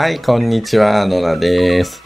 はい、こんにちは、野良です。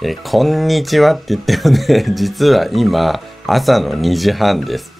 えこんにちはって言ってもね、実は今、朝の2時半です。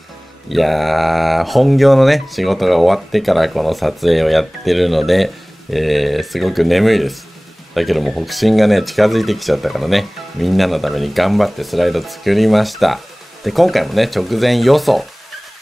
いやー、本業のね、仕事が終わってからこの撮影をやってるので、えーすごく眠いです。だけども、北進がね、近づいてきちゃったからね、みんなのために頑張ってスライド作りました。で、今回もね、直前予想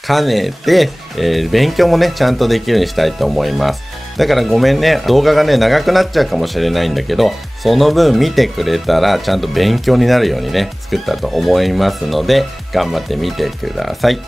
兼ねて、えー勉強もね、ちゃんとできるようにしたいと思います。だからごめんね、動画がね、長くなっちゃうかもしれないんだけど、その分見てくれたら、ちゃんと勉強になるようにね、作ったと思いますので、頑張ってみてください。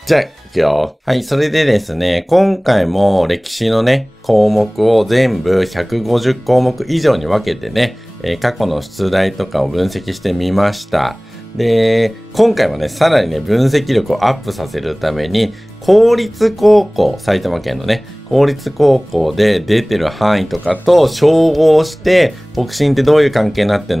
じゃあ、いくよ。はい、それでですね、今回も歴史のね、項目を全部150項目以上に分けてね、えー過去の出題とかを分析してみました。で、今回はね、さらにね、分析力をアップさせるために、公立高校、埼玉県のね、公立高校で出てる範囲とかと照合して、北進ってどういう関係になってん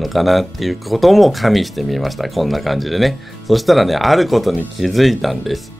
のかなっていうことも加味してみました。こんな感じでね。そしたらね、あることに気づいたんです。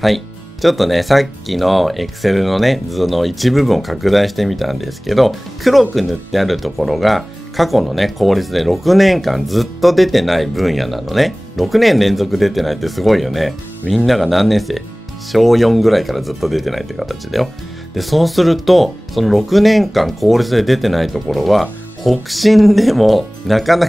はい。ちょっとね、さっきの Excel のね、図の一部分を拡大してみたんですけど、黒く塗ってあるところが、過去のね、公立で6年間ずっと出てない分野なのね。6年連続出てないってすごいよね。みんなが何年生？小4ぐらいからずっと出てないって形だよ。で、そうすると、その6年間公立で出てないところは、北進でもなかな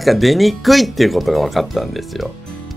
か出にくいっていうことが分かったんですよ。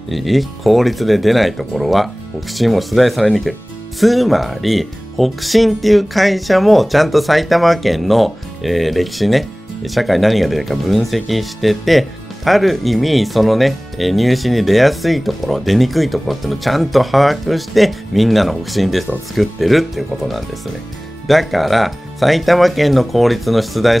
いい？公立で出ないところは北進も出題されにくい。つまり北進っていう会社もちゃんと埼玉県の、えー歴史ね社会何が出るか分析しててある意味そのね入試に出やすいところ出にくいところっていうのをちゃんと把握してみんなの北進テストを作ってるっていうことなんですね。だから埼玉県の公立の出題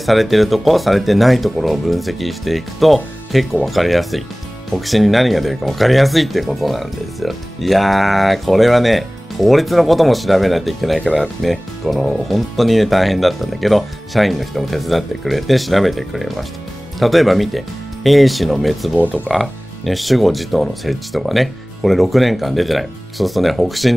されてるとこされてないところを分析していくと結構わかりやすい北進に何が出るか分かりやすいってことなんですよ。いやー、これはね、法律のことも調べないといけないからね、この本当にね、大変だったんだけど、社員の人も手伝ってくれて調べてくれました。例えば見て、兵士の滅亡とか、ね、守護自党の設置とかね、これ6年間出てない。そうするとね、北進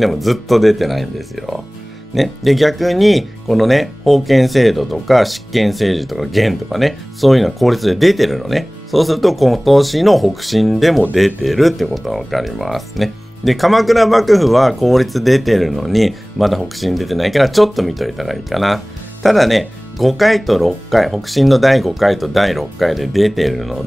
でもずっと出てないんですよ。ね。で、逆に、このね、封建制度とか、執権政治とか、元とかね、そういうのは法律で出てるのね。そうすると、今年の北進でも出てるってことがわかりますね。で、鎌倉幕府は公立出てるのに、まだ北進出てないから、ちょっと見といた方がいいかな。ただね、5回と6回、北進の第5回と第6回で出てるの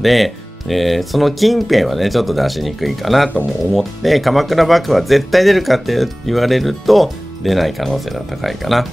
で、えーその近辺はね、ちょっと出しにくいかなとも思って、鎌倉幕府は絶対出るかって言われると、出ない可能性が高いかな。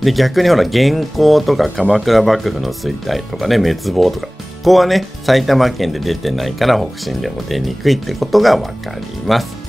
で、逆にほら、元寇とか鎌倉幕府の衰退とかね、滅亡とか、ここはね、埼玉県で出てないから北進でも出にくいってことがわかります。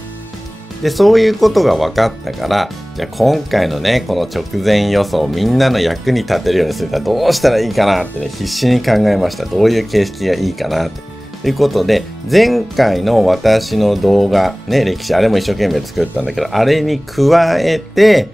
で、そういうことが分かったから、じゃあ今回のね、この直前予想、みんなの役に立てるようにするにはどうしたらいいかなってね、必死に考えました。どういう形式がいいかなって。ということで、前回の私の動画、ね、歴史、あれも一生懸命作ったんだけど、あれに加えて、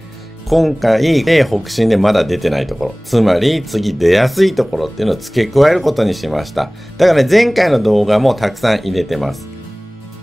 今回で北進でまだ出てないところ、つまり次出やすいところっていうのを付け加えることにしました。だからね、前回の動画もたくさん入れてます。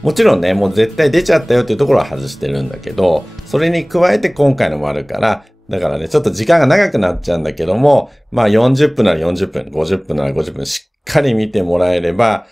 もちろんね、もう絶対出ちゃったよっていうところは外してるんだけど、それに加えて今回のもあるから、だからね、ちょっと時間が長くなっちゃうんだけども、まあ40分なら40分、50分なら50分しっかり見てもらえれば、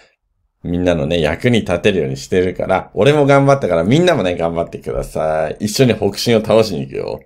みんなのね、役に立てるようにしてるから、俺も頑張ったからみんなもね、頑張ってください。一緒に北進を倒しに行くよ。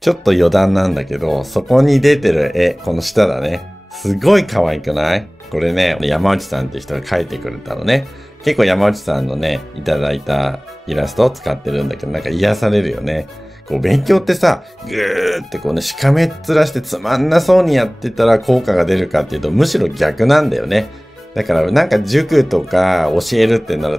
ちょっと余談なんだけど、そこに出てる絵、この下だね。すごい可愛くない？これね、山内さんって人が描いてくれたのね。結構山内さんのね、いただいたイラストを使ってるんだけど、なんか癒されるよね。こう勉強ってさ、ぐーってこうね、しかめっ面してつまんなそうにやってたら効果が出るかっていうと、むしろ逆なんだよね。だからなんか塾とか教えるってなる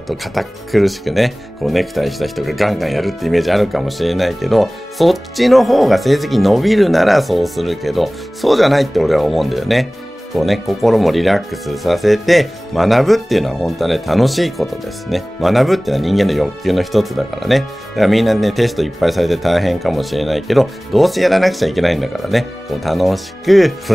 と堅苦しくね、こうネクタイした人がガンガンやるってイメージあるかもしれないけど、そっちの方が成績伸びるならそうするけど、そうじゃないって俺は思うんだよね。こうね、心もリラックスさせて学ぶっていうのは本当はね、楽しいことですね。学ぶっていうのは人間の欲求の一つだからね。だからみんなね、テストいっぱいされて大変かもしれないけど、どうせやらなくちゃいけないんだからね、こう楽しく、プ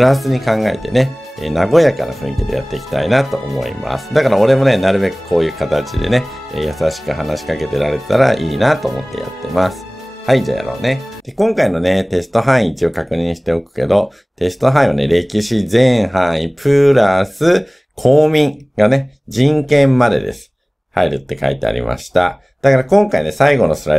ラスに考えてね、えー和やかな雰囲気でやっていきたいなと思います。だから俺もね、なるべくこういう形でね、えー優しく話しかけてられたらいいなと思ってやってます。はい、じゃあやろうね。で、今回のね、テスト範囲一応確認しておくけど、テスト範囲はね、歴史全範囲プラス公民がね、人権までです。入るって書いてありました。だから今回ね、最後のスラ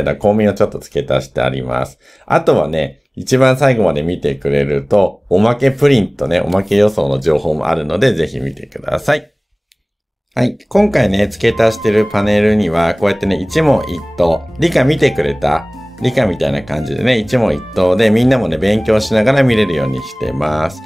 イダー公民をちょっと付け足してあります。あとはね、一番最後まで見てくれると、おまけプリントね、おまけ予想の情報もあるので、ぜひ見てください。はい。今回ね、付け足してるパネルには、こうやってね、一問一答。理科見てくれた理科みたいな感じでね、一問一答でみんなもね、勉強しながら見れるようにしてます。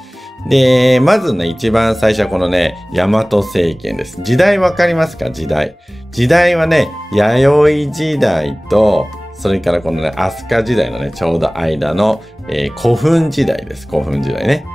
で、まずね、一番最初はこのね、大和政権です。時代わかりますか？時代。時代はね、弥生時代と、それからこのね、飛鳥時代のね、ちょうど間の、えー、古墳時代です。古墳時代ね。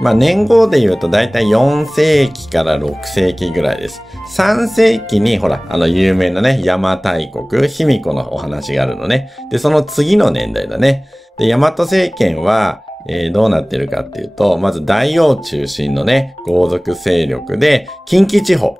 まあ年号で言うとだいたい4世紀から6世紀ぐらいです。3世紀にほら、あの有名なね、邪馬台国、卑弥呼のお話があるのね。で、その次の年代だね。で、大和政権は、えー、どうなってるかっていうと、まず大王中心のね、豪族勢力で、近畿地方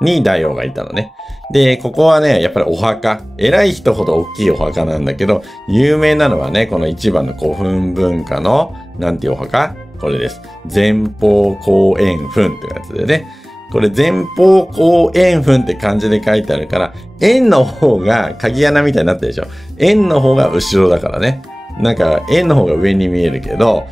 に大王がいたのね。で、ここはね、やっぱりお墓。偉い人ほど大きいお墓なんだけど、有名なのはね、この一番の古墳文化の、なんていうお墓？これです。前方後円墳ってやつでね。これ前方後円墳って漢字で書いてあるから、円の方が鍵穴みたいになってるでしょ。円の方が後ろだからね。なんか円の方が上に見えるけど、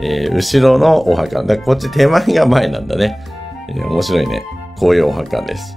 えー、後ろのお墓。だからこっち手前が前なんだね。えー、面白いね。こういうお墓です。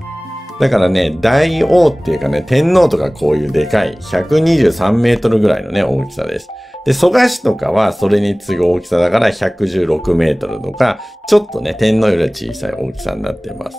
だからね、大王っていうかね、天皇とかこういうでかい、123メートルぐらいのね、大きさです。で、蘇我氏とかはそれに次ぐ大きさだから116メートルとか、ちょっとね、天皇より小さい大きさになってます。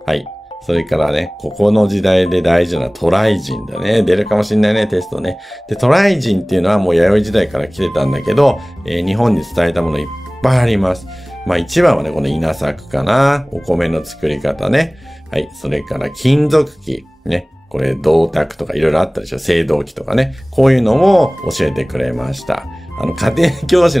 はい。それからね、ここの時代で大事なトライ人だね。出るかもしんないね、テストね。で、トライ人っていうのはもう弥生時代から来てたんだけど、えー、日本に伝えたものいっぱいあります。まあ一番はね、この稲作かな。お米の作り方ね。はい。それから金属器。ね。これ、銅鐸とかいろいろあったでしょ？青銅器とかね。こういうのも教えてくれました。あの、家庭教師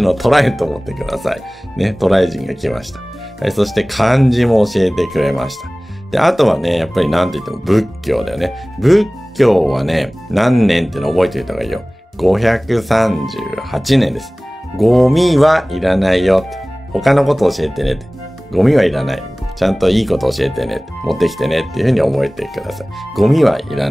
のトライと思ってください。ね。トライ人が来ました。はい。そして漢字も教えてくれました。で、あとはね、やっぱり何て言っても仏教だよね。仏教はね、何年っての覚えておいた方がいいよ。538年です。ゴミはいらないよ。他のこと教えてねって。ゴミはいらない。ちゃんといいこと教えてね、持ってきてねっていうふうに覚えてください。ゴミはいら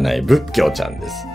ない仏教ちゃんです。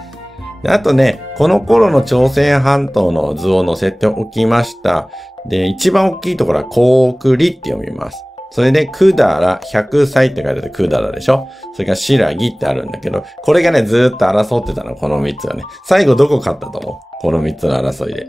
であとね、この頃の朝鮮半島の図を載せておきました。で、一番大きいところは、高句麗って読みます。それで、くだら、100歳って書いてあるくだらでしょ？それから、白木ってあるんだけど、これがね、ずーっと争ってたの、この3つはね。最後どこ勝ったと思う？この3つの争いで。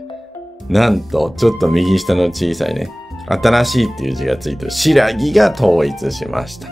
なんと、ちょっと右下の小さいね、新しいっていう字がついてる白木が統一しました。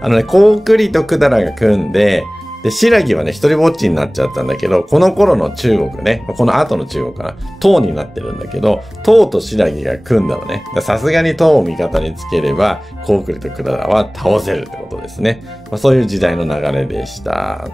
あのね、コウクリとクダラが組んで、で、白木はね、一人ぼっちになっちゃったんだけど、この頃の中国ね、この後の中国かな、唐になってるんだけど、唐と白木が組んだのね。さすがに唐を味方につければ、コウクリとクダラは倒せるってことですね。まあ、そういう時代の流れでした。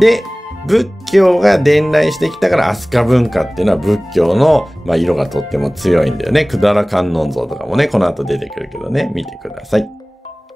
で、仏教が伝来してきたから飛鳥文化っていうのは仏教の、まあ、色がとっても強いんだよね。くだら観音像とかもね、この後出てくるけどね、見てください。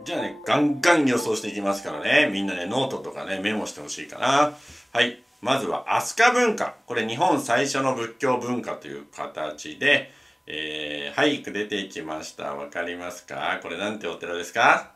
じゃあね、ガンガン予想していきますからね、みんなね、ノートとかね、メモしてほしいかな。はい。まずは飛鳥文化。これ日本最初の仏教文化という形で、えー、俳句出てきました。わかりますか？これなんてお寺ですか？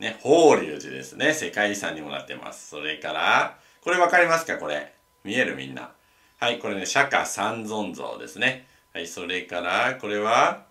ね、法隆寺ですね。世界遺産にもなってます。それから、これわかりますか？これ。見えるみんな。はい、これね、釈迦三尊像ですね。はい、それから、これは、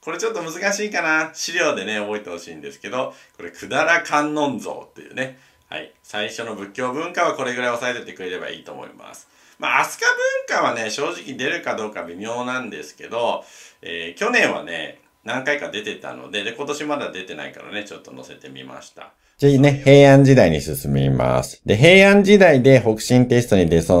これちょっと難しいかな。資料でね、覚えてほしいんですけど、これ、くだら観音像っていうね。はい。最初の仏教文化はこれぐらい押さえててくれればいいと思います。まあ、飛鳥文化はね、正直出るかどうか微妙なんですけど、えー、去年はね、何回か出てたので、で、今年まだ出てないからね、ちょっと載せてみました。じゃあね、平安時代に進みます。で、平安時代で北進テストに出そ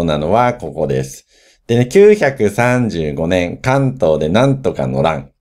うなのはここです。でね、935年、関東でなんとかの乱。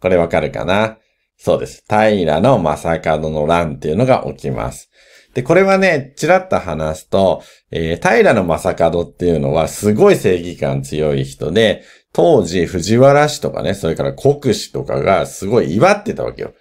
これわかるかな？そうです。平の正門の乱っていうのが起きます。で、これはね、ちらっと話すと、えー、平の正門っていうのはすごい正義感強い人で、当時藤原氏とかね、それから国氏とかがすごい祝ってたわけよ。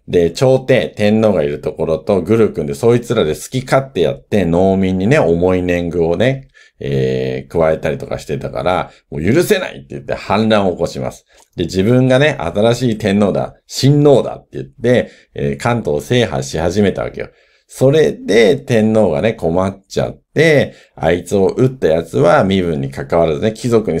で、朝廷、天皇がいるところとグル組んで、そいつらで好き勝手やって、農民にね、重い年貢をね、えー、加えたりとかしてたから、もう許せないって言って反乱を起こします。で、自分がね、新しい天皇だ、親王だって言って、えー、関東を制覇し始めたわけよ。それで天皇がね、困っちゃって、あいつを撃った奴は身分に関わらずね、貴族に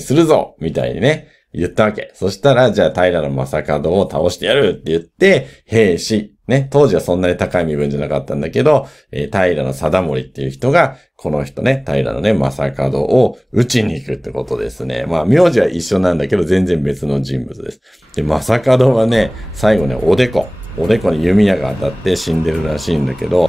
するぞみたいにね、言ったわけ。そしたら、じゃあ平野正門を倒してやるって言って、兵士、ね、当時はそんなに高い身分じゃなかったんだけど、えー、平野貞盛っていう人が、この人ね、平野ね、正門を撃ちに行くってことですね。まあ、名字は一緒なんだけど、全然別の人物です。で、正門はね、最後ね、おでこ。おでこに弓矢が当たって死んでるらしいんだけど、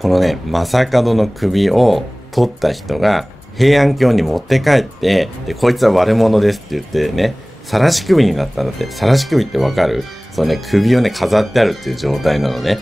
このね、正門の首を取った人が、平安京に持って帰って、で、こいつは悪者ですって言ってね、晒し首になったんだって。晒し首ってわかる？そうね、首をね、飾ってあるっていう状態なのね。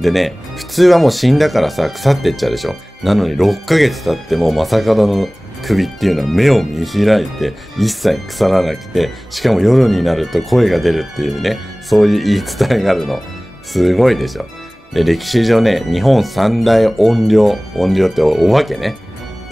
でね、普通はもう死んだからさ、腐ってっちゃうでしょ。なのに6ヶ月経っても、正門の首っていうのは目を見開いて、一切腐らなくて、しかも夜になると声が出るっていうね、そういう言い伝えがあるの。すごいでしょ。で、歴史上ね、日本三大音量、音量ってお化けね。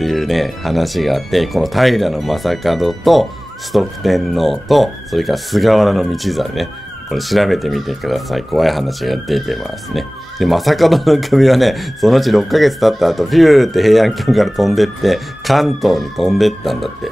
っていうね、話があって、この平正門とストップ天皇と、それから菅原道真ね。これ調べてみてください。怖い話が出てますね。で、正門の首はね、そのうち6ヶ月経った後、ピューって平安京から飛んでって、関東に飛んでったんだって。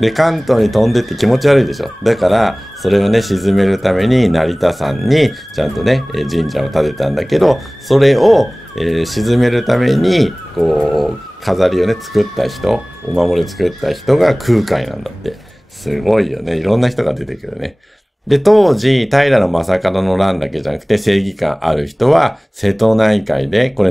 で、関東に飛んでって気持ち悪いでしょ。だから、それをね、沈めるために、成田山に、ちゃんとね、神社を建てたんだけど、それを、えー、沈めるために、こう、飾りをね、作った人、お守りを作った人が空海なんだって。すごいよね。いろんな人が出てくるね。で、当時、平の正門の乱だけじゃなくて正義感ある人は、瀬戸内海で、これ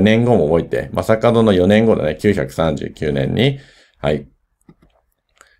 年号も覚えて、正門の4年後だね、939年に、はい。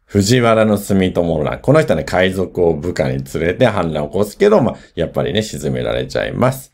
藤原の住友乱。この人はね、海賊を部下に連れて反乱を起こすけど、まあ、やっぱりね、沈められちゃいます。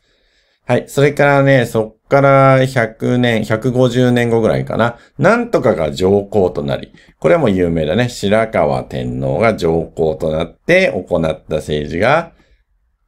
はい。それからね、そっから100年、150年後ぐらいかな。なんとかが上皇となり、これも有名だね。白河天皇が上皇となって行った政治が、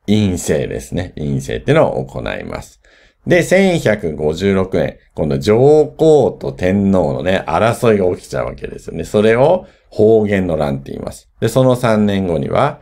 陰性ですね。陰性っていうのを行います。で、1156年、今度上皇と天皇のね、争いが起きちゃうわけですよね。それを方言の乱って言います。で、その3年後には、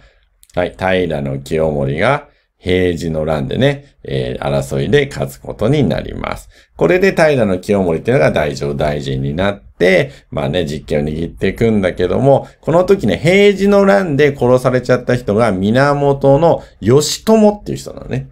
はい、平清盛が平治の乱でね、えー、争いで勝つことになります。これで平の清盛っていうのが大乗大臣になって、まあね、実権を握っていくんだけども、この時ね、平治の乱で殺されちゃった人が源の義朝っていう人なのね。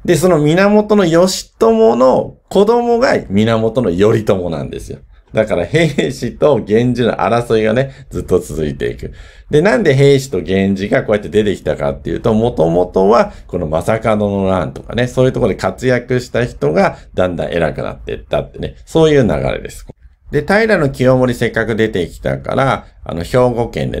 で、その源の義朝の子供が源の頼朝なんですよ。だから兵士と源氏の争いがね、ずっと続いていく。で、なんで兵士と源氏がこうやって出てきたかっていうと、もともとは、この正門の乱とかね、そういうところで活躍した人がだんだん偉くなっていったってね、そういう流れです。で、平の清盛せっかく出てきたから、あの、兵庫県で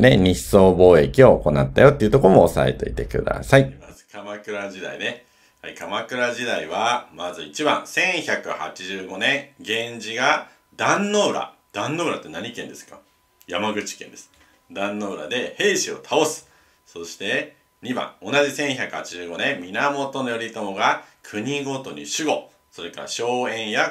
ね、日宋貿易を行ったよっていうところも押さえておいてください。鎌倉時代ね。はい、鎌倉時代は、まず1番、1185年、源氏が壇ノ浦。壇ノ浦って何県ですか？山口県です。壇ノ浦で兵士を倒す。そして2番同じ1185年源頼朝が国ごとに守護。それから荘園や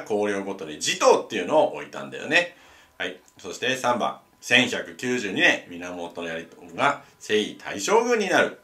公領ごとに持統っていうのを置いたんだよね。はい。そして3番1192年源頼朝が征夷大将軍になる。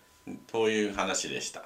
という話でした。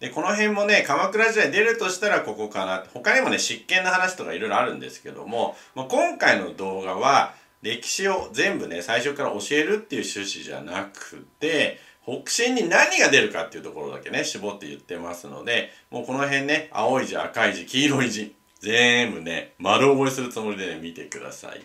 で、この辺もね、鎌倉時代出るとしたらここかな。他にもね、執権の話とかいろいろあるんですけども、まあ、今回の動画は、歴史を全部ね、最初から教えるっていう趣旨じゃなくて、北進に何が出るかっていうところだけね、絞って言ってますので、もうこの辺ね、青い字、赤い字、黄色い字、全部ね、丸覚えするつもりでね、見てください。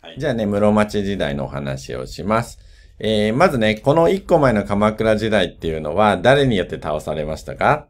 はい、じゃあね、室町時代のお話をします。えー、まずね、この一個前の鎌倉時代っていうのは誰によって倒されましたか？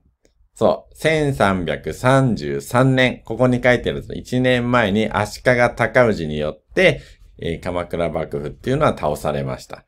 そう、1333年、ここに書いてある1年前に足利尊氏によって、えー、鎌倉幕府っていうのは倒されました。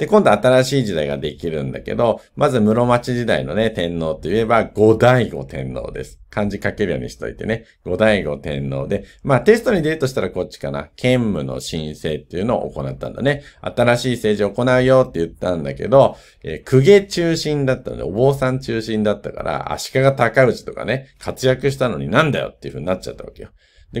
で、今度新しい時代ができるんだけど、まず室町時代のね、天皇といえば、五代五天皇です。漢字書けるようにしといてね。五代五天皇で、まあテストに出るとしたらこっちかな。兼務の申請っていうのを行ったんだね。新しい政治を行うよって言ったんだけど、えー、公家中心だったので、お坊さん中心だったから、足利尊氏とかね、活躍したのになんだよっていう風になっちゃったわけよ。で、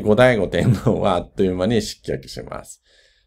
五代五天皇はあっという間に失脚します。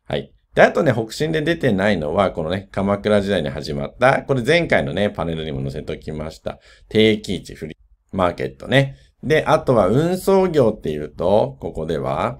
はい。で、あとね、北進で出てないのは、このね、鎌倉時代に始まった、これ前回のね、パネルにも載せておきました。定期値フリーマーケットね。で、あとは運送業っていうと、ここでは、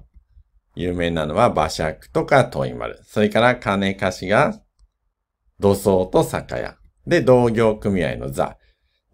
有名なのは馬借とかトイマル。それから金貸しが土葬と酒屋。で、同業組合の座。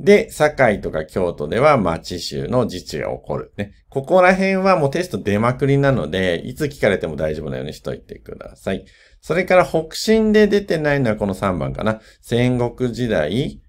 で、堺とか京都では町州の自治が起こる。ね。ここら辺はもうテスト出まくりなので、いつ聞かれても大丈夫なようにしといてください。それから北進で出てないのはこの3番かな。戦国時代、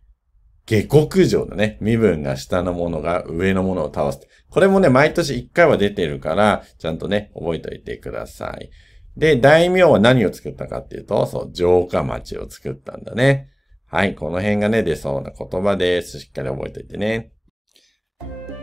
下克上だね。身分が下のものが上のものを倒す。これもね、毎年1回は出てるから、ちゃんとね、覚えておいてください。で、大名は何を作ったかっていうと、そう、城下町を作ったんだね。はい、この辺がね、出そうな言葉です。しっかり覚えておいてね。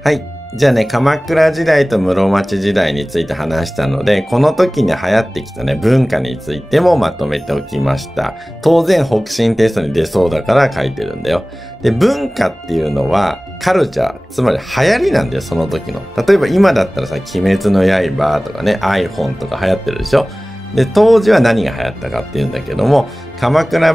はい。じゃあね、鎌倉時代と室町時代について話したので、この時に流行ってきたね、文化についてもまとめておきました。当然、北進テストに出そうだから書いてるんだよ。で、文化っていうのは、カルチャー、つまり流行りなんだよ、その時の。例えば今だったらさ、鬼滅の刃とかね、iPhone とか流行ってるでしょ？で、当時は何が流行ったかっていうんだけども、鎌倉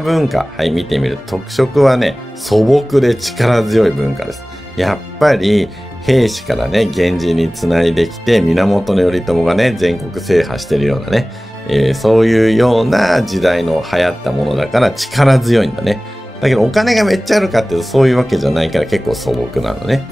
文化、はい、見てみると特色はね、素朴で力強い文化です。やっぱり、兵士からね、源氏につないできて、源頼朝がね、全国制覇してるようなね、えー、そういうような時代の流行ったものだから力強いんだね。だけどお金がめっちゃあるかっていうとそういうわけじゃないから結構素朴なのね。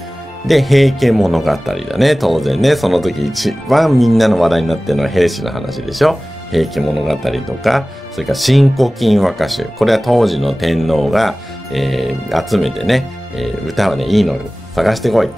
で、平家物語だね。当然ね、その時一番みんなの話題になってるのは兵士の話でしょ。平家物語とか、それから新古今和歌集。これは当時の天皇が、えー、集めてね、えー、歌はね、いいの探してこい。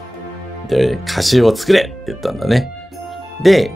で、歌集を作れって言ったんだね。で、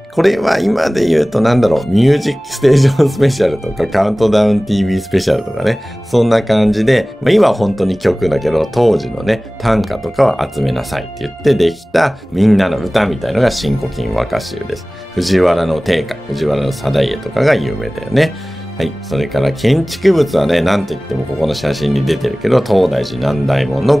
これは今で言うとなんだろう、ミュージックステーションスペシャルとかカウントダウン TV スペシャルとかね、そんな感じで、まあ、今は本当に曲だけど、当時のね、短歌とかを集めなさいって言ってできたみんなの歌みたいのが新古今和歌集です。藤原の定家、藤原の貞家とかが有名だよね。はい。それから建築物はね、なんと言ってもここの写真に出てるけど、東大寺南大門の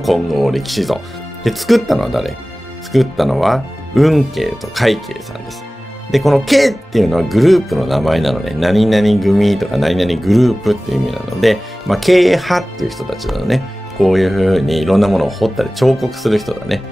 金剛歴史像。で、作ったのは誰？作ったのは、運慶と海慶さんです。で、この K っていうのはグループの名前なのね。何々組とか何々グループっていう意味なので、まあ、経営派っていう人たちなのね。こういうふうにいろんなものを彫ったり彫刻する人だね。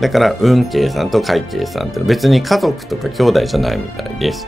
だから、運慶さんと海慶さんって別に家族とか兄弟じゃないみたいです。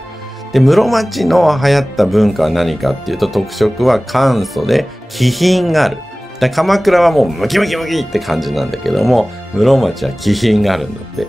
で、室町の流行った文化は何かっていうと特色は簡素で気品がある。鎌倉はもうムキムキムキって感じなんだけども、室町は気品があるんだって。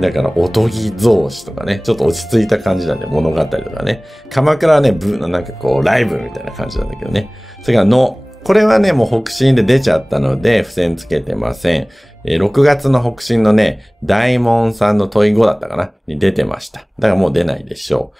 だから、おとぎ造詞とかね、ちょっと落ち着いた感じなんで、物語とかね。鎌倉はね、ぶ、なんかこう、ライブみたいな感じなんだけどね。それから、の、これはね、もう北進で出ちゃったので、付箋つけてません。えー、6月の北進のね、大門さんの問い5だったかなに出てました。だからもう出ないでしょ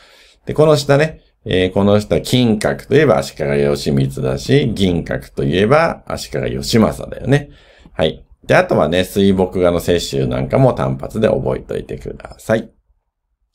う。で、この下ね、えー、この下、金閣といえば足利義満だし、銀閣といえば足利義政だよね。はい。で、あとはね、水墨画の摂取なんかも単発で覚えておいてください。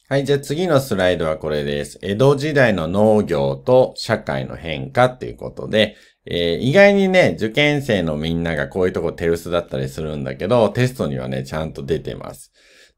はい、じゃあ次のスライドはこれです。江戸時代の農業と社会の変化っていうことで、えー、意外にね、受験生のみんながこういうとこ手薄だったりするんだけど、テストにはね、ちゃんと出てます。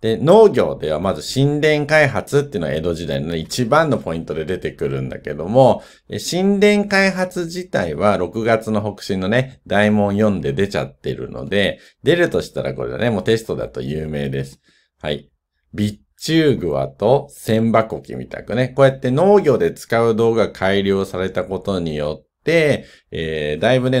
で、農業ではまず神殿開発っていうのは江戸時代の一番のポイントで出てくるんだけども、神殿開発自体は6月の北進のね、大門読んで出ちゃってるので、出るとしたらこれだね、もうテストだと有名です。はい。備中グワと千箱機みたくね、こうやって農業で使う道具が改良されたことによって、えー、だいぶね、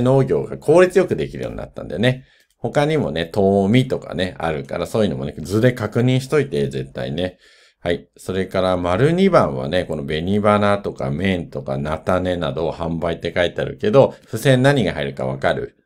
農業が効率よくできるようになったんだよね。他にもね、遠見とかね、あるから、そういうのもね、図で確認しといて、絶対ね。はい。それから、丸2番はね、この紅花とか麺とか菜種などを販売って書いてあるけど、付箋何が入るかわかる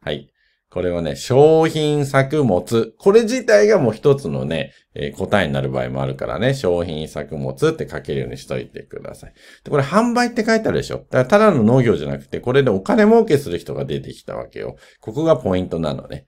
はい。これはね、商品作物。これ自体がもう一つのね、えー、答えになる場合もあるからね、商品作物って書けるようにしといてください。で、これ販売って書いてあるでしょだからただの農業じゃなくて、これでお金儲けする人が出てきたわけよ。ここがポイントなのね。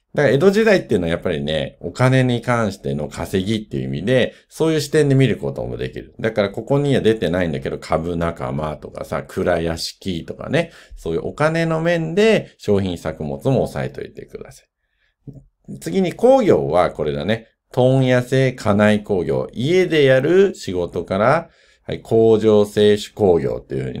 だから江戸時代っていうのはやっぱりね、お金に関しての稼ぎっていう意味で、そういう視点で見ることもできる。だからここには出てないんだけど、株仲間とかさ、蔵屋敷とかね、そういうお金の面で商品作物も押さえといてください。次に工業はこれだね。問屋製家内工業。家でやる仕事から、はい、工場製紙工業っていうふうに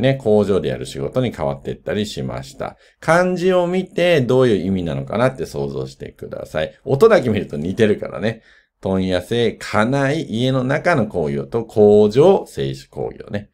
ね、工場でやる仕事に変わっていったりしました。漢字を見てどういう意味なのかなって想像してください。音だけ見ると似てるからね。問屋製、家内、家の中の工業と工場製紙工業ね。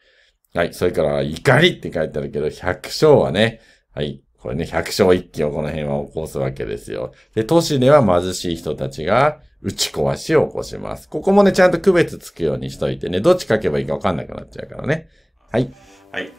はい。それから、怒りって書いてあるけど、百姓はね、はい。これね、百姓一揆をこの辺は起こすわけですよ。で、都市では貧しい人たちが打ち壊しを起こします。ここもね、ちゃんと区別つくようにしといてね、どっち書けばいいかわかんなくなっちゃうからね。はい。はい。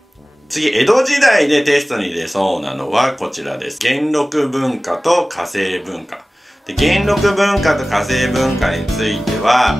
次、江戸時代でテストに出そうなのはこちらです。元禄文化と火星文化。で、元禄文化と火星文化については、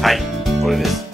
はい、これです。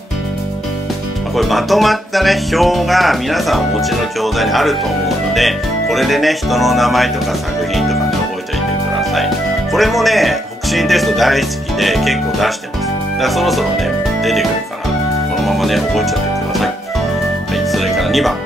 これまとまったね、表が皆さんお持ちの教材にあると思うので、これでね、人の名前とか作品とかね、覚えておいてください。これもね、新テスト大好きで結構出してます。だからそろそろね、出てくるかな。このままね、覚えちゃってください。はい、それから2番。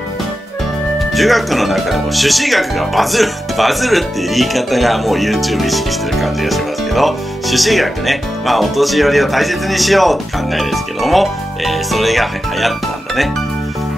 儒学の中でも朱子学がバズる、バズるっていう言い方がもう YouTube 意識してる感じがしますけど、朱子学ね、まあお年寄りを大切にしようって考えですけども、えー、それが流行ったんだね。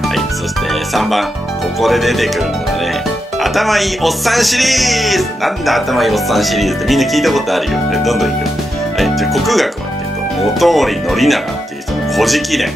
はい、そして3番。ここで出てくるのがね、頭いいおっさんシリーズなんだ頭いいおっさんシリーズってみんな聞いたことあるよ。どんどんいくよ。はい、じゃあ国学はっていうと、元織宣長っていう人の古事記伝。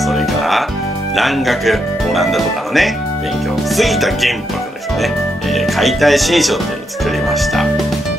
それから、蘭学、オランダとかのね、勉強。杉田玄白の人ね、えー、解体新書っていうのを作りました。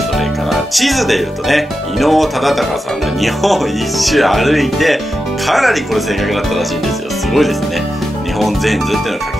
それから地図で言うとね伊能忠敬さんが日本一周歩いてかなりこれ正確だったらしいんですよすごいですね日本全図っていうのを書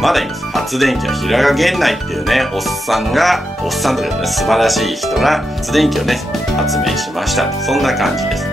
まだいます。発電機は平賀源内っていうねおっさんがおっさんというかね素晴らしい人が発電機をね発明しました。そんな感じです。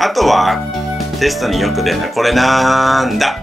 あとはテストによく出るのはこれなんだ。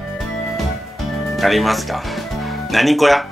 わかりますか？何小屋？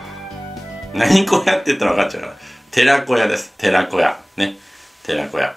何小屋って言ったら分かっちゃうから寺子屋です。寺子屋。ね。寺子屋。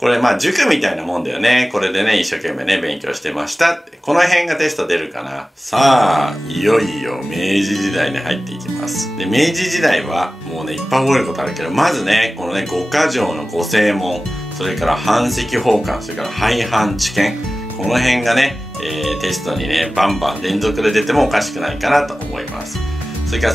これまあ塾みたいなもんだよね。これでね、一生懸命ね、勉強してました。この辺がテスト出るかな。さあ、いよいよ明治時代に入っていきます。で、明治時代はもうね、いっぱい覚えることあるけど、まずね、このね、五箇条の五正門、それから版石奉還、それから廃藩置県。この辺がね、えー、テストにね、バンバン連続で出てもおかしくないかなと思います。それから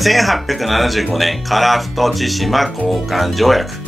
1875年、樺太千島交換条約。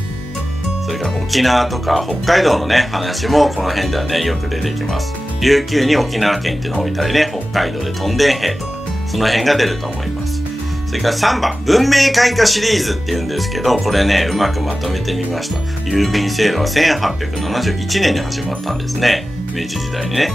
それから沖縄とか北海道のね話もこの辺ではねよく出てきます。琉球に沖縄県っていうのを置いたりね北海道でトンデン兵とかその辺が出ると思います。それから3番文明開化シリーズっていうんですけどこれねうまくまとめてみました。郵便制度は1871年に始まったんですね。明治時代にね。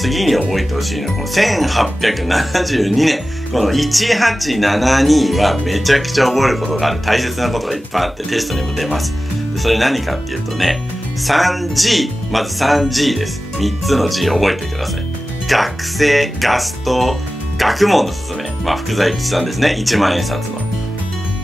次に覚えてほしいのはこの1872年。この1872はめちゃくちゃ覚えることがある。大切なことがいっぱいあってテストにも出ます。それ何かっていうとね 3G まず 3G です。3つの G 覚えてください。学生ガスト学問のすすめ。まあ福沢諭吉さんですね。1万円札の。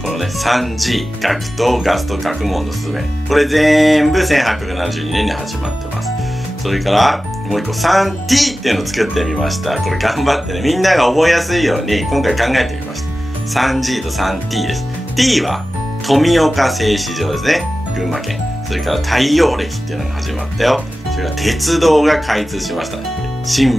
このね 3G 学徒ガスト学問のすすめ。これ全部1872年に始まってます。それからもう一個 3T っていうのを作ってみました。これ頑張ってね。みんなが覚えやすいように今回考えてみました。3G と 3T です。T は富岡製糸場ですね。群馬県。それから太陽暦っていうのが始まったよ。それから鉄道が開通しました。新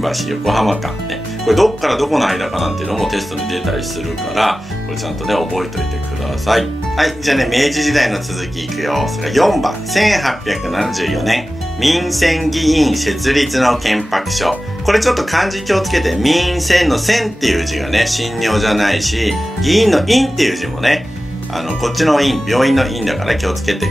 橋横浜間ね。これどっからどこの間かなんていうのもテストに出たりするからこれちゃんとね覚えておいてください。はいじゃあね明治時代の続きいくよ。それから4番1874年。民選議員設立の憲白書。これちょっと漢字気をつけて民選の選っていう字がね信用じゃないし議員の院っていう字もねあのこっちの院病院の院だから気をつけて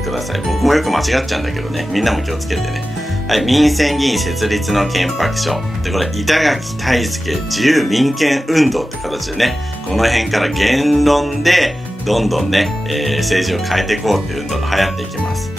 ください。僕もよく間違っちゃうんだけどねみんなも気をつけてね。はい民選議員設立の憲白書。でこれ板垣大輔自由民権運動って形でねこの辺から言論でどんどんね、えー、政治を変えていこうっていう運動が流行っていきます。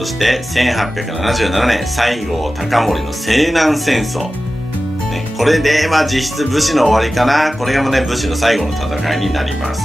そして1877年西郷隆盛の西南戦争。ね、これでまあ実質武士の終わりかな。これがもね武士の最後の戦いになります。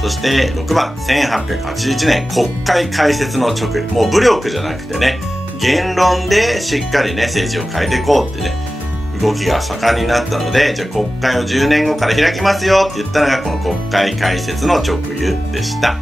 そして6番1881年国会開設の直もう武力じゃなくてね言論でしっかりね政治を変えていこうってね動きが盛んになったのでじゃあ国会を10年後から開きますよって言ったのがこの国会開設の直輸でした。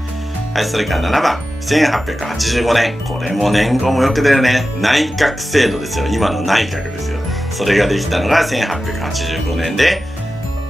はいそれから7番。1885年。これも年号もよく出るね。内閣制度ですよ。今の内閣ですよ。それができたのが1885年で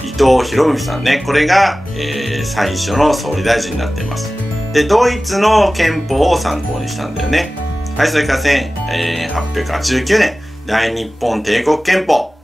伊藤博文さんね。これが、えー、最初の総理大臣になっています。でドイツの憲法を参考にしたんだよね。はいそれから1889年。大日本帝国憲法。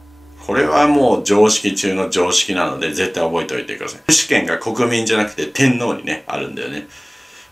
これはもう常識中の常識なので絶対覚えておいてください。主権が国民じゃなくて天皇にね、あるんだよね。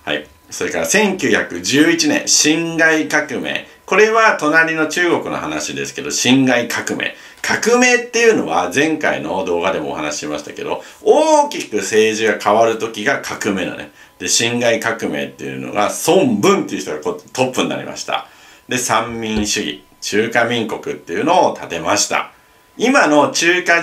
はい。それから1911年、辛亥革命。これは隣の中国の話ですけど、辛亥革命。革命っていうのは前回の動画でもお話ししましたけど、大きく政治が変わる時が革命だね。で、辛亥革命っていうのが孫文っていう人がトップになりました。で、三民主義、中華民国っていうのを建てました。今の中華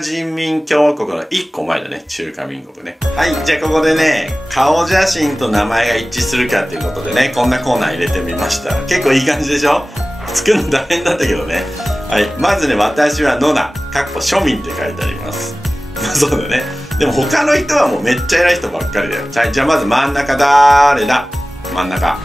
人民共和国の1個前だね。中華民国ね。はいじゃあここでね顔写真と名前が一致するかっていうことでねこんなコーナー入れてみました。結構いい感じでしょ？作るの大変だったけどね。はいまずね私はノナかっこ庶民って書いてあります。ま そうだね。でも他の人はもうめっちゃ偉い人ばっかりだよ。じゃあまず真ん中誰だ。真ん中。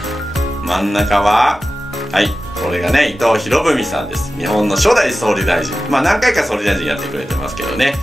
真ん中ははい。これがね伊藤博文さんです。日本の初代総理大臣。まあ何回か総理大臣やってくれてますけどね。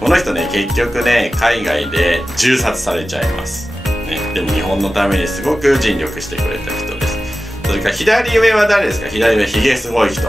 この人ね結局ね海外で銃殺されちゃいます、ね、でも日本のためにすごく尽力してくれた人です。それから左上は誰ですか？左上ひげすごい人。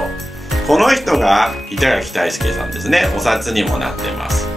この人が板垣大輔さんですね。お札にもなってます。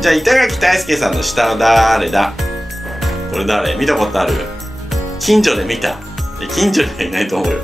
じゃあ板垣大輔さんの下は誰だ？これ誰？見たことある？近所で見た。近所にはいないと思うよ。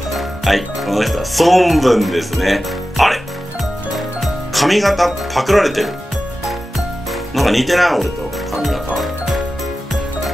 はいこの人は孫文ですね。あれ。髪型パクられてる。なんか似てない俺と髪型。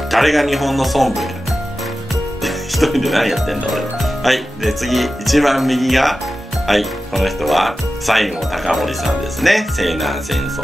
誰が日本の孫文や。一人で何やってんだ俺はいで次一番右がはいこの人は西郷隆盛さんですね。西南戦争。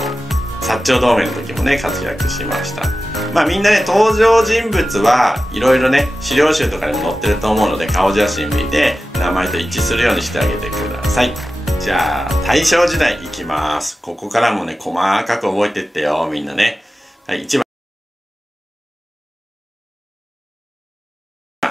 薩長同盟の時もね活躍しました。まあみんなね登場人物はいろいろね資料集とかにも載ってると思うので顔写真見て名前と一致するようにしてあげてください。じゃあ大正時代いきます。ここからもね細かく覚えてってよみんなね。はい1番。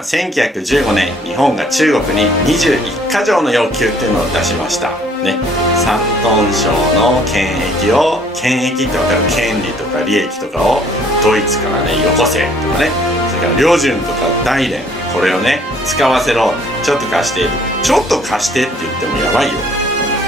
1915年日本が中国に21か条の要求っていうのを出しました。ね山東省の権益を権益って分かる権利とか利益とかをドイツからねよこせとかねそれから領順とか大連これをね使わせろちょっと貸してちょっと貸してって言ってもやばいよ。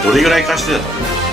どれぐらい貸してだと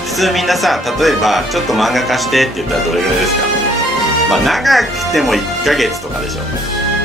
普通みんなさ例えばちょっと漫画貸してって言ったらどれぐらいですか？まあ長くても1ヶ月とかでしょ。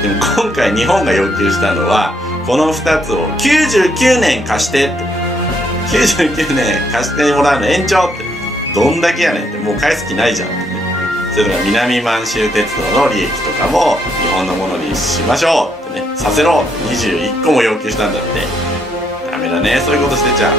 でも今回日本が要求したのはこの2つを99年貸してって。99年貸してもらうの延長って。どんだけやねんってもう返す気ないじゃん。ってねそれから南満州鉄道の利益とかも日本のものにしましょうってね。させろって21個も要求したんだって。ダメだねそういうことしてちゃう。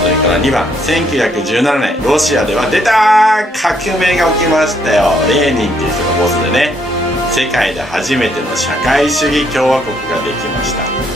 それから2番1917年ロシアでは出た革命が起きましたよ。レーニンっていう人がボスでね。世界で初めての社会主義共和国ができました。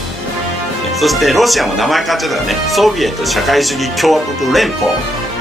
そしてロシアも名前変わっちゃったからね。ソビエト社会主義共和国連邦。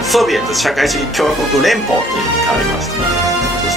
ソビエト社会主義共和国連邦っていうふうに変わりました。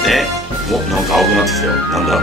ねおなんか青くなってきたよ。なんだ？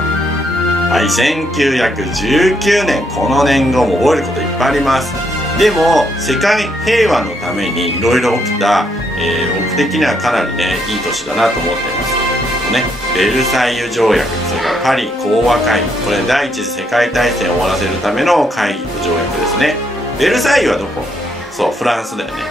はい1919年この年号も覚えることいっぱいあります。でも世界平和のためにいろいろ起きた、えー、僕的にはかなりねいい年だなと思ってます。ね、ベルサイユ条約それからパリ講和会議これ第一次世界大戦を終わらせるための会議と条約ですね。ベルサイユはどこ？そうフランスだよね。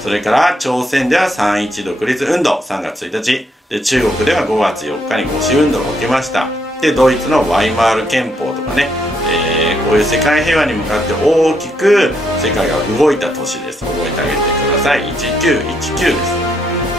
それから朝鮮では3.1独立運動3月1日で中国では5月4日に五四運動が起きました。でドイツのワイマール憲法とかね、えー、こういう世界平和に向かって大きく世界が動いた年です。覚えてあげてください。1919です。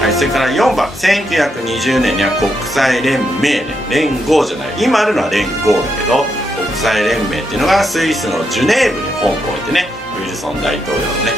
はい、それから4番。1920年には国際連盟ね。連合じゃない。今あるのは連合だけど国際連盟っていうのがスイスのジュネーブに本校を置いてねウィルソン大統領のね、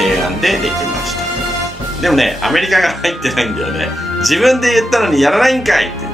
えー、提案でできました。でもねアメリカが入ってないんだよね。自分で言ったのにやらないんかいって。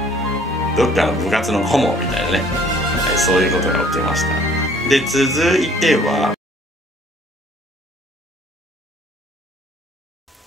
どっかの部活の顧問みたいなね、はい、そういうことが起きました。で続いては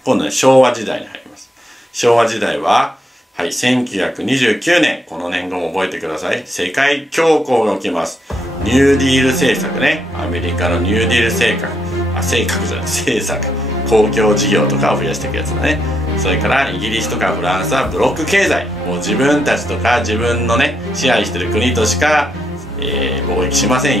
今度ね昭和時代に入ります昭和時代ははい、1929年、この年号も覚えてください。世界恐慌が起きます。ニューディール政策ね。アメリカのニューディール政策。あ、政策じゃない、政策。公共事業とかを増やしていくやつだねそれからイギリスとかフランスはブロック経済もう自分たちとか自分のね支配してる国としか、えー、貿易しません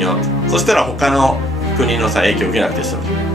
よそしたら他の国のさ影響を受けなくて済む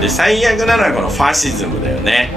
で最悪なのはこのファシズムだよね。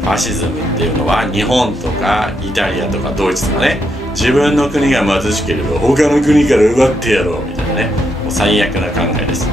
ファシズムっていうのは日本とかイタリアとかドイツとかね。自分の国が貧しければ他の国から奪ってやろうみたいなね。もう最悪な考えです。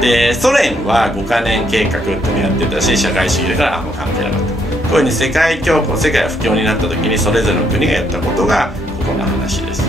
でソ連は5カ年計画っていうのやってたし社会主義だからあんま関係なかった。こういうふうに世界恐慌世界が不況になった時にそれぞれの国がやったことがここの話です、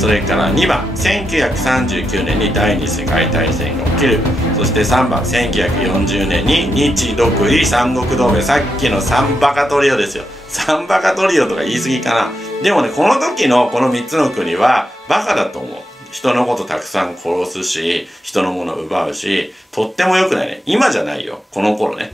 それから2番1939年に第二次世界大戦が起きる。そして3番1940年に日独伊三国同盟。さっきのサンバカトリオですよ。サンバカトリオとか言い過ぎかな。でもねこの時のこの3つの国はバカだと思う。人のことたくさん殺すし人のものを奪うしとっても良くないね。今じゃないよ。この頃ね。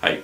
はい。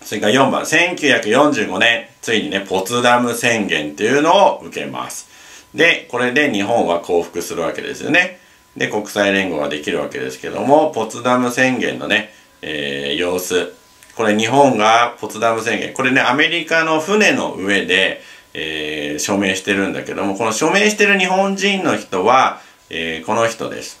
それから4番1945年ついにねポツダム宣言っていうのを受けます。でこれで日本は降伏するわけですよねで国際連合ができるわけですけどもポツダム宣言のね、えー、様子これ日本がポツダム宣言これねアメリカの船の上でえー、署名してるんだけども、この署名してる日本人の人は、えー、この人です。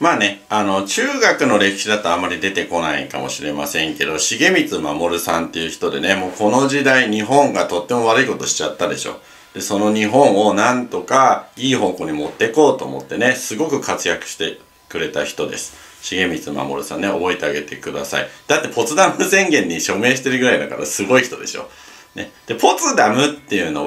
まあね、あの、中学の歴史だとあまり出てこないかもしれませんけど、重光守さんっていう人でね、もうこの時代日本がとっても悪いことしちゃったでしょ。で、その日本をなんとかいい方向に持っていこうと思ってね、すごく活躍してくれた人です。重光守さんね、覚えてあげてください。だってポツダム宣言に署名してるぐらいだからすごい人でしょ。ね。で、ポツダムっていうの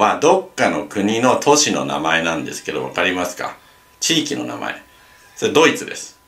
はどっかの国の都市の名前なんですけど、わかりますか？地域の名前。それドイツです。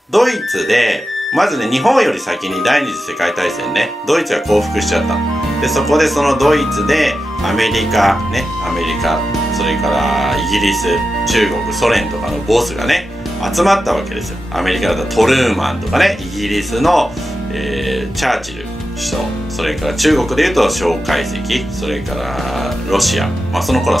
ドイツで、まずね、日本より先に第二次世界大戦ね、ドイツが降伏しちゃったで、そこでそのドイツでアメリカ、ね、アメリカ、それからイギリス、中国、ソ連とかのボスがね、集まったわけですよ。アメリカだとトルーマンとかね、イギリスの、えー、チャーチル、首都それから中国でいうと蒋介石それからロシア、まあ、その頃は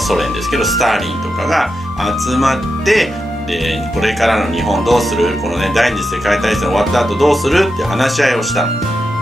ソ連ですけどスターリンとかが集まってでこれからの日本どうする？このね第二次世界大戦終わった後どうするって話し合いをした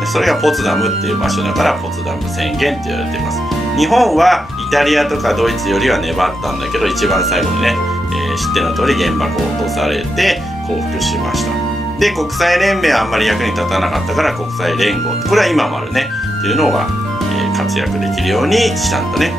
それがポツダムっていう場所だからポツダム宣言って言われています日本はイタリアとかドイツよりは粘ったんだけど一番最後にね、えー、知っての通り原爆を落とされて降伏しました。で国際連盟はあんまり役に立たなかったから国際連合これは今もあるねっていうのが、えー、活躍できるようにしたんだね。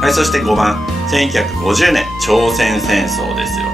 はいそして5番。1950年朝鮮戦争ですよ。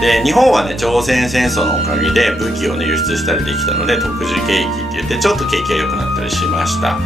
で日本はね朝鮮戦争のおかげで武器をね輸出したりできたので特需景気って言ってちょっと景気が良くなったりしました。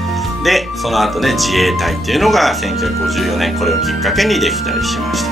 でその後ね自衛隊っていうのが1954年これをきっかけにできたりしました。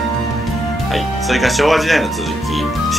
はい、それから昭和時代の続き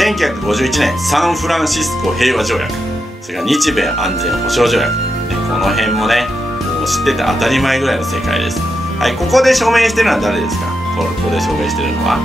1951年サンフランシスコ平和条約。それから日米安全保障条約、ね、この辺もねもう知ってて当たり前ぐらいの世界です。はいここで署名してるのは誰ですか？ここで署名してるのは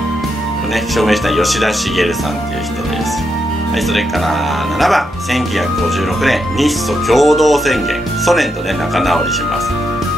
ね署名した吉田茂さんっていう人です。はいそれから7番1956年日ソ共同宣言ソ連とね仲直りします。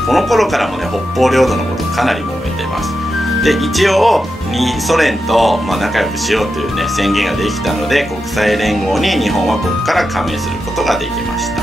この頃からもね北方領土のことかなり揉めてます。で一応にソ連と、まあ、仲良くしようというね宣言ができたので国際連合に日本はここから加盟することができました。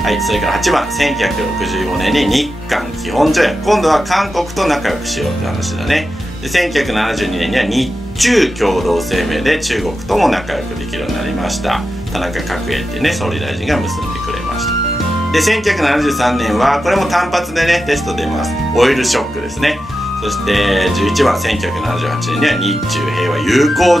はいそれから8番1965年に日韓基本条約。今度は韓国と仲良くしようって話だね。で1972年には日中共同声明で中国とも仲良くできるようになりました。田中角栄っていうね総理大臣が結んでくれました。で1973年はこれも単発でねテスト出ます。オイルショックですね。そして11番1978年には日中平和友好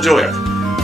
条約。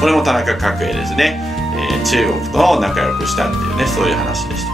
これも田中角栄ですね、えー、中国と仲良くしたっていうねそういう話でした。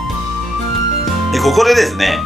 でここでですね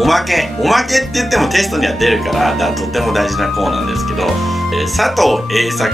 おまけおまけって言ってもテストには出るからだとっても大事な項なんですけど、えー、佐藤栄作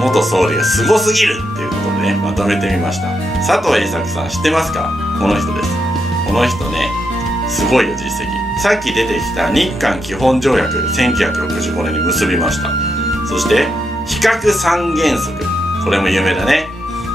元総理がすごすぎるっていうことでねまとめてみました。佐藤栄作さん知ってますか？この人です。この人ねすごいよ実績。さっき出てきた日韓基本条約1965年に結びました。そして比較三原則。これも有名だね。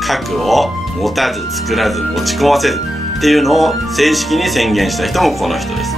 核を持たず作らず持ち込ませずっていうのを正式に宣言した人もこの人です。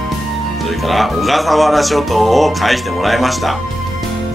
それから小笠原諸島を返してもらいました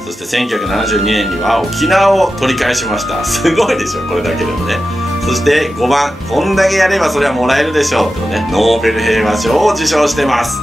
そして1972年には沖縄を取り返しましたすごいでしょこれだけでもねそして5番、こんだけやればそれはもらえるでしょう。とね、ノーベル平和賞を受賞してます。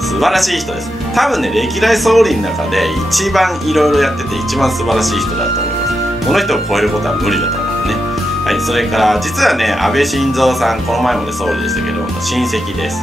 素晴らしい人です。多分ね、歴代総理の中で一番いろいろやってて一番素晴らしい人だと思います。この人を超えることは無理だと思うんでね。はい、それから実はね、安倍晋三さん、この前もね、総理でしたけど、親戚です。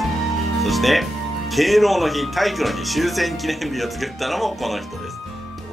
そして、敬老の日、体育の日、終戦記念日を作ったのもこの人です。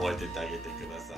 覚えててあげてくださ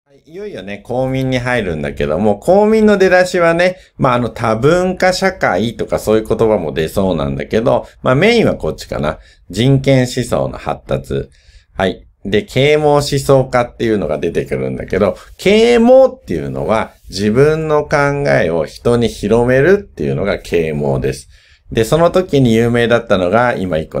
い。いよいよね、公民に入るんだけども、公民の出だしはね、まあ、あの、多文化社会とかそういう言葉も出そうなんだけど、まあ、メインはこっちかな。人権思想の発達。はい。で、啓蒙思想家っていうのが出てくるんだけど、啓蒙っていうのは自分の考えを人に広めるっていうのが啓蒙です。で、その時に有名だったのが、今一個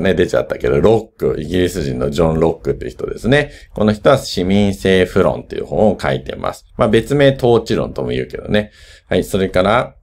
ね、出ちゃったけど、ロック、イギリス人のジョン・ロックっていう人ですね。この人は市民政府論っていう本を書いてます。まあ別名統治論とも言うけどね。はい、それから、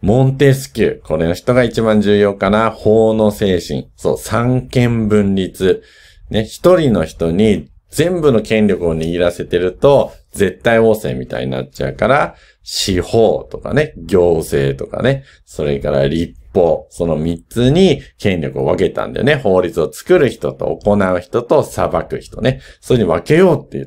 モンテスキュー。これの人が一番重要かな。法の精神。そう、三権分立。ね、一人の人に全部の権力を握らせてると、絶対王政みたいになっちゃうから、司法とかね、行政とかね、それから立法、その三つに権力を分けたんだよね。法律を作る人と行う人と裁く人ね。それに分けようって言っ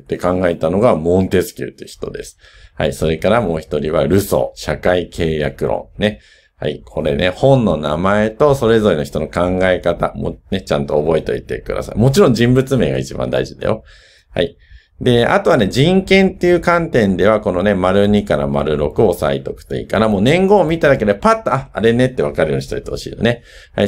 て考えたのがモンテスキューって人です。はい。それからもう一人はルソー、社会契約論ね。はい。これね、本の名前とそれぞれの人の考え方もね、ちゃんと覚えておいてください。もちろん人物名が一番大事だよ。はい。で、あとはね、人権っていう観点では、このね、丸2から丸6を押さえとくといいかな。もう年号を見ただけでパッと、あ、あれねってわかるようにしといてほしいよね。はい、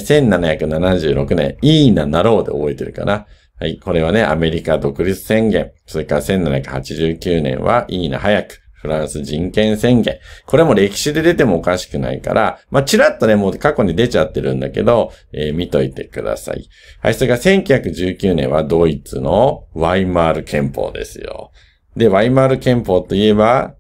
1776年、いいな、なろうで覚えてるかな。はい、これはね、アメリカ独立宣言。それから1789年は、いいな、早く。フランス人権宣言。これも歴史で出てもおかしくないから、まあ、ちらっとね、もう過去に出ちゃってるんだけど、えー、見といてください。はい、それから1919年はドイツのワイマール憲法ですよ。で、ワイマール憲法といえば、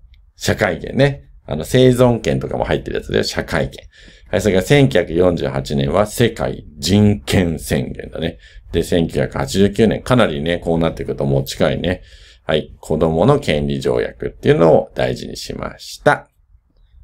社会権ね。あの、生存権とかも入ってるやつで、社会権。はい、それから1948年は世界人権宣言だね。で、1989年、かなりね、こうなってくるともう近いね。はい。子供の権利条約っていうのを大事にしました。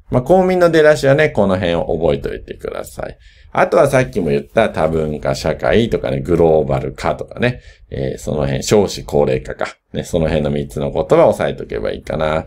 まあ、公民の出だしはね、この辺を覚えておいてください。あとはさっきも言った多文化社会とかね、グローバル化とかね、えー、その辺、少子高齢化か。ね、その辺の3つの言葉を押さえておけばいいかな。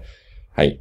はい。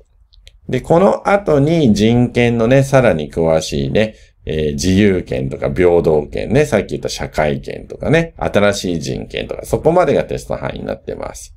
で、この後に人権のね、さらに詳しいね、えー、自由権とか平等権ね、さっき言った社会権とかね、新しい人権とか、そこまでがテスト範囲になってます。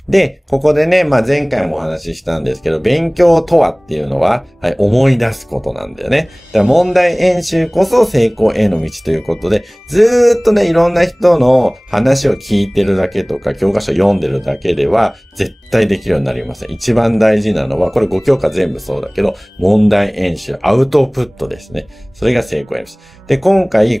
で、ここでね、まあ、前回もお話ししたんですけど、勉強とはっていうのは、はい、思い出すことなんだよね。だから問題演習こそ成功への道ということで、ずーっとね、いろんな人の話を聞いてるだけとか、教科書読んでるだけでは、絶対できるようになりません。一番大事なのは、これ5教科全部そうだけど、問題演習、アウトプットですね。それが成功への道。で、今回、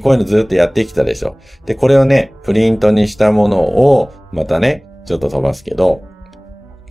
こういうのずっとやってきたでしょ。で、これをね、プリントにしたものを、またね、ちょっと飛ばすけど、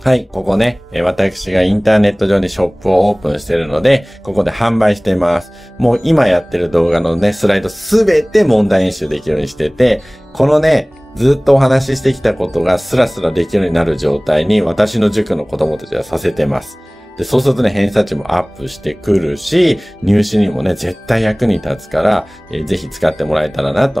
はい、ここね、私がインターネット上にショップをオープンしてるので、ここで販売してます。もう今やってる動画のね、スライドすべて問題演習できるようにしてて、このね、ずっとお話ししてきたことがスラスラできるようになる状態に私の塾の子供たちはさせてます。で、そうするとね、偏差値もアップしてくるし、入試にもね、絶対役に立つから、えー、ぜひ使ってもらえたらなと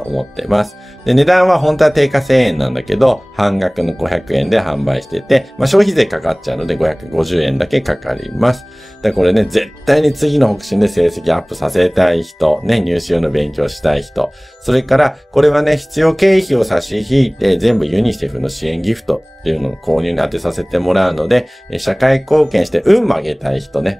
思ってます。で、値段は本当は定価1000円なんだけど、半額の500円で販売してて、まあ、消費税かかっちゃうので550円だけかかります。で、これね、絶対に次の北進で成績アップさせたい人、ね、入試用の勉強したい人、それから、これはね、必要経費を差し引いて、全部ユニセフの支援ギフトっていうのを購入に当てさせてもらうので、社会貢献して運も上げたい人ね、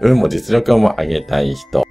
運も実力も上げたい人。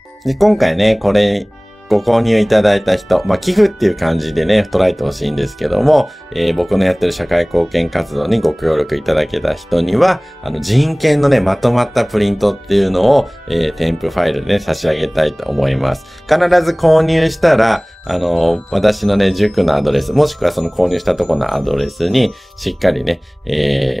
で、今回ね、これご購入いただいた人、まあ、寄付っていう感じでね、捉えてほしいんですけども、えー、僕のやってる社会貢献活動にご協力いただけた人には、あの、人権のね、まとまったプリントっていうのを、えー、添付ファイルで、ね、差し上げたいと思います。必ず購入したら、あの、私のね、塾のアドレス、もしくはその購入したとこのアドレスに、しっかりね、え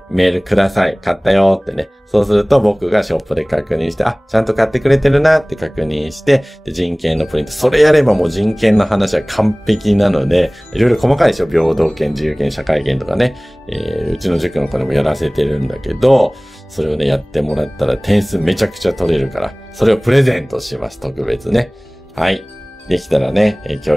ー、メールください。買ったよってね。そうすると僕がショップで確認して、あ、ちゃんと買ってくれてるなって確認して、で人権のプリント。それやればもう人権の話は完璧なので、いろいろ細かいでしょ？平等権、自由権、社会権とかね。えー、うちの塾の子でもやらせてるんだけど、それをね、やってもらったら点数めちゃくちゃ取れるから、それをプレゼントします。特別ね。はい。できたらね、え、協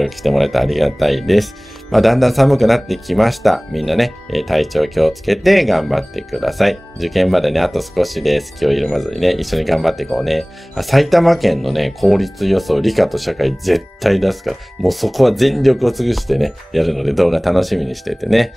力してもらえたらありがたいです。まあ、だんだん寒くなってきました。みんなね、え、体調気をつけて頑張ってください。受験までね、あと少しです。気を緩まずにね、一緒に頑張っていこうね。あ埼玉県のね、公立予想、理科と社会絶対出すから、もうそこは全力を尽くしてね、やるので動画楽しみにしててね。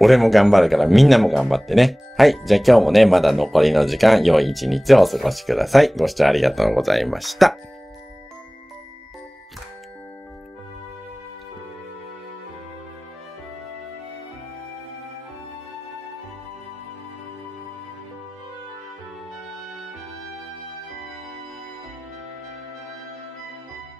俺も頑張るからみんなも頑張ってね。はい。じゃあ今日もね、まだ残りの時間、良い一日をお過ごしください。ご視聴ありがとうございました。